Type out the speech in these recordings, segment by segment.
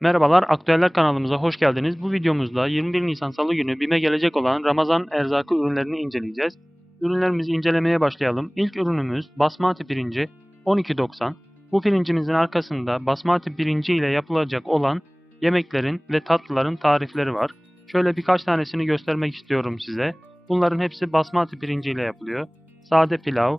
Merhabalar, Aktüeller kanalımıza hoş geldiniz. Bu videomuzda 21 Nisan Salı günü BİM'e gelecek olan Ramazan erzakı ürünlerini inceleyeceğiz. Ürünlerimizi incelemeye başlayalım. İlk ürünümüz basmati pirinci 12.90. Bu pirincimizin arkasında basmati pirinci ile yapılacak olan yemeklerin ve tatlıların tarifleri var. Şöyle birkaç tanesini göstermek istiyorum size. Bunların hepsi basmati pirinci ile yapılıyor. Sade pilav,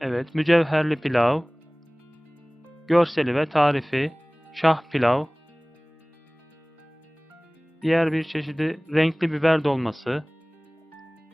evet mücevherli pilav, görseli ve tarifi, şah pilav, diğer bir çeşidi renkli biber dolması,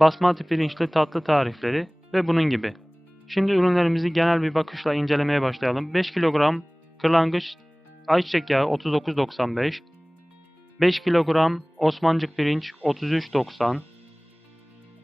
basmati pirinçli tatlı tarifleri ve bunun gibi. Şimdi ürünlerimizi genel bir bakışla incelemeye başlayalım. 5 kilogram kırlangıç ayçiçek yağı 39.95 5 kilogram Osmancık pirinç 33.90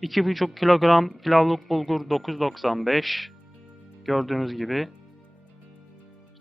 2,5 kilogram pilavlık bulgur 9.95 Gördüğünüz gibi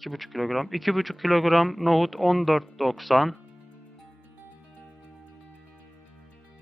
2,5 kilogram. 2,5 kilogram nohut 14.90.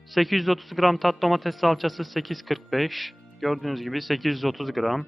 830 gram tat domates salçası 8.45. Gördüğünüz gibi 830 gram.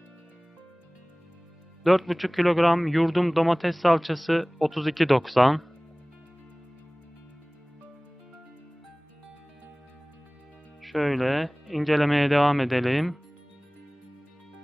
4,5 kilogram yurdum domates salçası 32.90. Şöyle incelemeye devam edelim.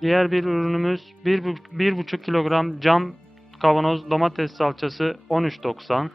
Diğer bir ürünümüz 1,5 kilogram cam kavanoz domates salçası 13.90.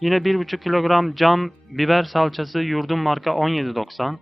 Yine 1,5 kilogram cam biber salçası yurdum marka 17.90.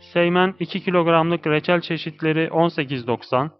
Seymen 2 kilogramlık reçel çeşitleri 18.90.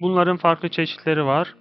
Bunların farklı çeşitleri var.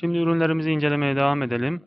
Şimdi ürünlerimizi incelemeye devam edelim.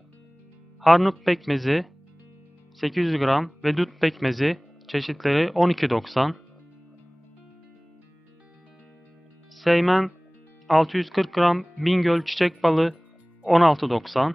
Harnut pekmezi 800 gram ve dut pekmezi çeşitleri 12.90. Seymen 640 gram Bingöl çiçek balı 16.90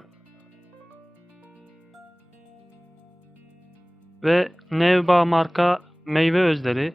ve Nevba marka meyve özleri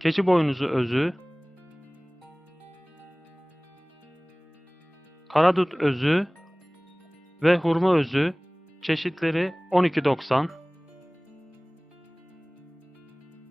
keçi boynuzu özü karadut özü ve hurma özü çeşitleri 12.90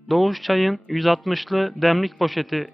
Doğuş çayın 160'lı demlik poşeti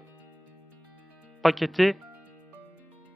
paketi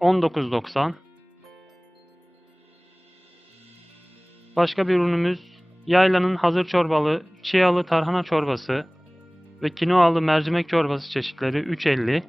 19.90 Başka bir ürünümüz Yayla'nın hazır çorbalı çiyalı tarhana çorbası ve kinoalı mercimek çorbası çeşitleri 3.50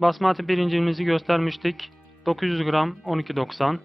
Basmati pirincimizi göstermiştik. 900 gram 12.90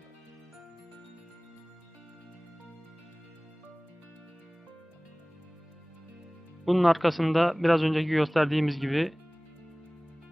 Bunun arkasında biraz önceki gösterdiğimiz gibi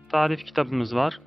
tarif kitabımız var.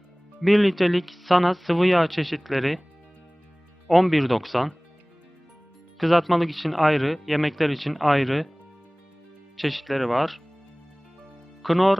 1 litrelik sana sıvı yağ çeşitleri 11.90 Kızartmalık için ayrı, yemekler için ayrı çeşitleri var. Knorr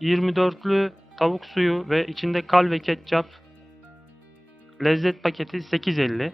24'lü tavuk suyu ve içinde kal ve ketçap lezzet paketi 8.50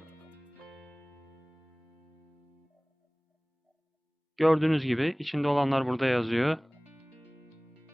Gördüğünüz gibi içinde olanlar burada yazıyor.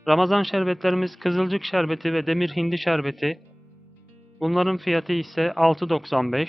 Ramazan şerbetlerimiz kızılcık şerbeti ve demir hindi şerbeti. Bunların fiyatı ise 6.95.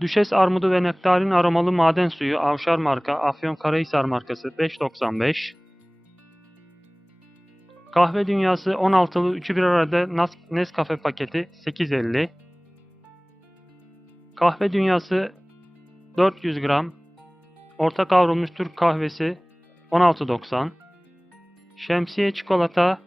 Düşes armudu ve nektarin aromalı maden suyu Avşar marka Afyonkarahisar markası 5.95. Kahve dünyası 16'lı 3'ü bir arada Nescafe paketi 8.50. Kahve dünyası 400 gram orta kavrulmuş Türk kahvesi 16.90 Şemsiye çikolata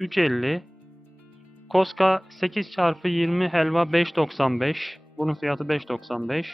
3.50 Koska 8 çarpı 20 helva 5.95 Bunun fiyatı 5.95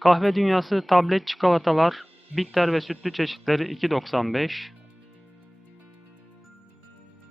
Kahve dünyası tablet çikolatalar bitter ve sütlü çeşitleri 2.95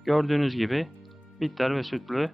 Gördüğünüz gibi bitter ve sütlü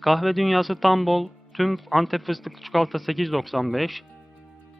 Kahve dünyası tam bol tüm Antep fıstıklı çikolata 8.95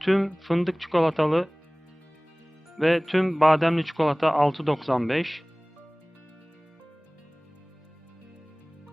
tüm fındık çikolatalı ve tüm bademli çikolata 6.95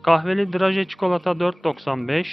Kahveli draje çikolata 4.95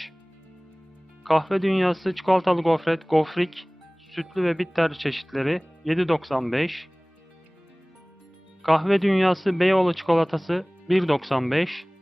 Kahve dünyası çikolatalı gofret, gofrik, sütlü ve bitter çeşitleri 7.95 Kahve dünyası Beyoğlu çikolatası 1.95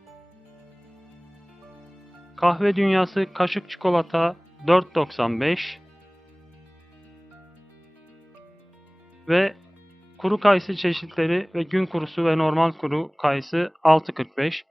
Kahve Dünyası kaşık çikolata 4.95 ve kuru kayısı çeşitleri ve gün kurusu ve normal kuru kayısı 6.45.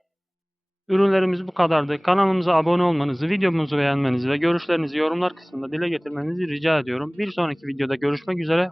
Ürünlerimiz bu kadardı. Kanalımıza abone olmanızı, videomuzu beğenmenizi ve görüşlerinizi yorumlar kısmında dile getirmenizi rica ediyorum. Bir sonraki videoda görüşmek üzere.